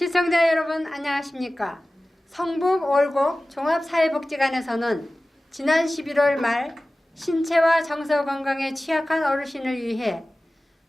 여러분 안녕하십니까? 성북 월곡 종합사회복지관에서는 지난 11월 말 신체와 정서 건강에 취약한 어르신을 위해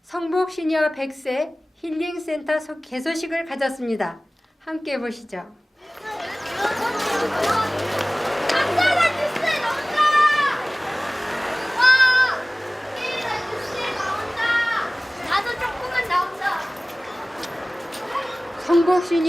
성북 시니어 100세 힐링센터 소- 개소식을 가졌습니다. 함께 보시죠.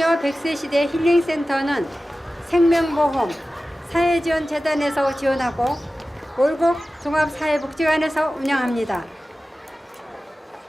시니어 100세 시대 힐링센터는 생명보험 사회지원재단에서 지원하고 월곡 종합사회복지관에서 운영합니다.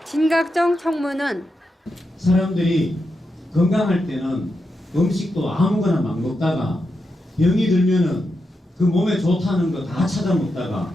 진각정 총무는 사람들이 건강할 때는 음식도 아무거나 막 먹다가 병이 들면은 그 몸에 좋다는 거 다 찾아 먹다가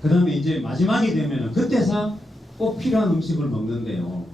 그 다음에 이제 마지막이 되면은 그때서 꼭 필요한 음식을 먹는데요.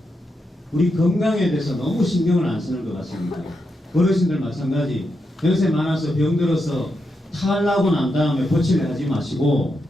우리 건강에 대해서 너무 신경을 안 쓰는 것 같습니다. 어르신들 마찬가지 연세 많아서 병들어서 탈나고 난 다음에 고치를 하지 마시고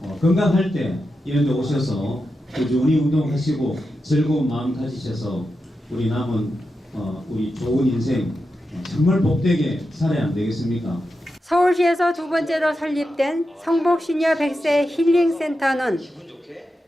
어, 건강할 때 이런 데 오셔서 꾸준히 운동하시고 즐거운 마음 가지셔서 우리 남은 어, 우리 좋은 인생 어, 정말 복되게 살아야 안 되겠습니까? 서울시에서 두 번째로 설립된 성북 시니어 100세 힐링센터는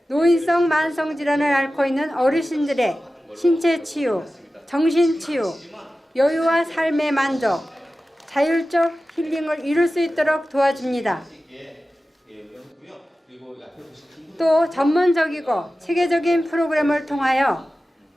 노인성 만성 질환을 앓고 있는 어르신들의 신체 치유, 정신 치유, 여유와 삶의 만족, 자율적 힐링을 이룰 수 있도록 도와줍니다. 또 전문적이고 체계적인 프로그램을 통하여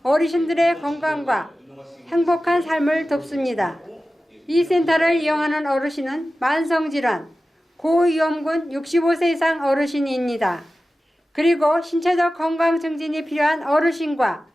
어르신들의 건강과 행복한 삶을 돕습니다. 이 센터를 이용하는 어르신은 만성질환, 고위험군 65세 이상 어르신입니다. 그리고 신체적 건강 증진이 필요한 어르신과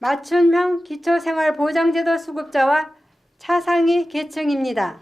맞춤형 기초생활보장제도 수급자와 차상위 계층입니다.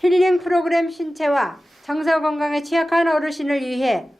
힐링 프로그램 신체와 정서 건강에 취약한 어르신을 위해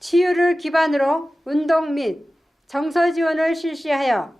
치유를 기반으로 운동 및 정서 지원을 실시하여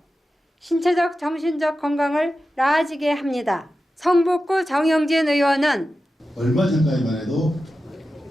신체적 정신적 건강을 나아지게 합니다. 성북구 정영진 의원은 얼마 전까지만 해도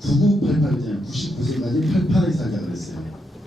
9988이잖아요. 99세까지 88에 살자 그랬어요.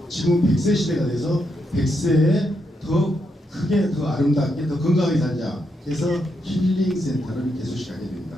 지금 100세 시대가 돼서 100세에 더 크게, 더 아름답게, 더 건강하게 살자. 해서 힐링센터를 개소식하게 됩니다.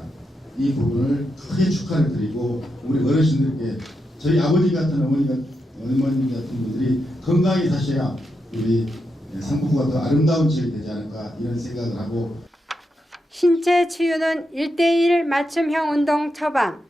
이 부분을 크게 축하를 드리고 우리 어르신들께 저희 아버지 같은 어머니 같은 어머님 같은 분들이 건강히 사셔야 우리 성북구가 더 아름다운 지역이 되지 않을까 이런 생각을 하고 신체 치유는 1대1 맞춤형 운동 처방,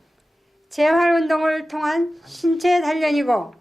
재활 운동을 통한 신체 단련이고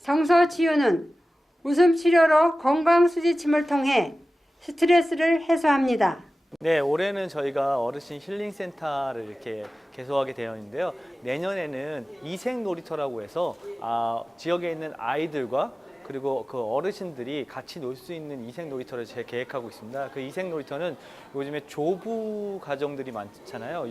정서 치유는 웃음 치료로 건강 수지침을 통해 스트레스를 해소합니다. 네, 올해는 저희가 어르신 힐링 센터를 이렇게 개소하게 되어 있는데요. 내년에는 이색 놀이터라고 해서 아, 지역에 있는 아이들과 그리고 그 어르신들이 같이 놀 수 있는 이색 놀이터를 제 계획하고 있습니다. 그 이색 놀이터는 요즘에 조부 가정들이 많잖아요.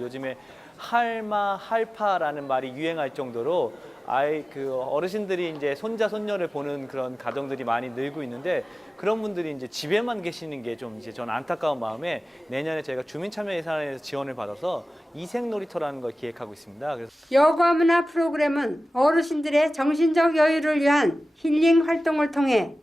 요즘에 할마, 할파라는 말이 유행할 정도로 아이 그 어르신들이 이제 손자 손녀를 보는 그런 가정들이 많이 늘고 있는데 그런 분들이 이제 집에만 계시는 게 좀 이제 저는 안타까운 마음에 내년에 저희가 주민참여 예산에서 지원을 받아서 이색 놀이터라는 걸 기획하고 있습니다. 여가 문화 프로그램은 어르신들의 정신적 여유를 위한 힐링 활동을 통해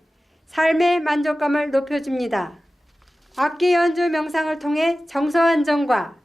삶의 만족감을 높여줍니다. 악기 연주 명상을 통해 정서 안정과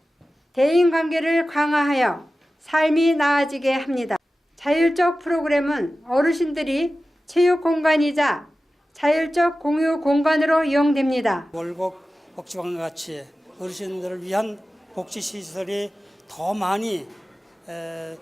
대인 관계를 강화하여 삶이 나아지게 합니다. 자율적 프로그램은 어르신들이 체육 공간이자 자율적 공유 공간으로 이용됩니다. 월곡 복지관과 같이 어르신들을 위한 복지 시설이 더 많이 에,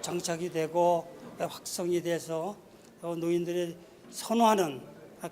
장착이 되고 확성이 돼서 어, 노인들이 선호하는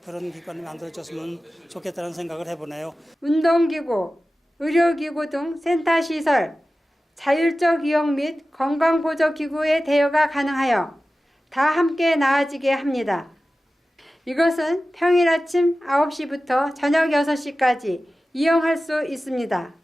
그런 기관이 만들어졌으면 좋겠다는 생각을 해보네요. 운동기구, 의료기구 등 센터 시설, 자율적 이용 및 건강보조기구의 대여가 가능하여 다 함께 나아지게 합니다. 이것은 평일 아침 9시부터 저녁 6시까지 이용할 수 있습니다.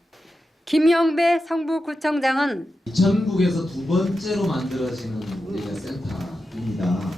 김영배 성북구청장은 전국에서 두 번째로 만들어지는 우리가 센터입니다.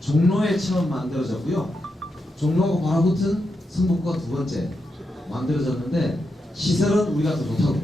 종로에 처음 만들어졌고요. 종로가 바로 붙은 성북구가 두 번째 만들어졌는데 시설은 우리가 더 좋다고.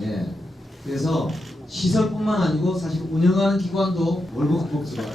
예. 그래서 시설뿐만 아니고 사실 운영하는 기관도 월곡복지관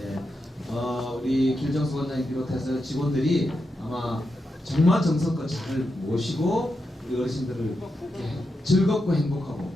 예. 어, 우리 길정수 원장님 비롯해서 직원들이 아마 정말 정성껏 잘 모시고 우리 어르신들을 이렇게 즐겁고 행복하고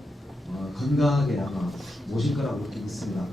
어, 건강하게 아마 모실 거라고 그렇게 믿습니다.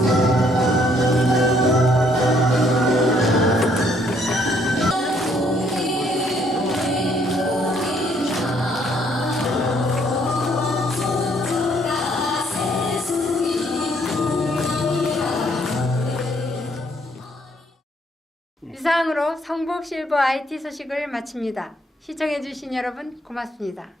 이상으로 성북 실버 IT 소식을 마칩니다. 시청해주신 여러분 고맙습니다.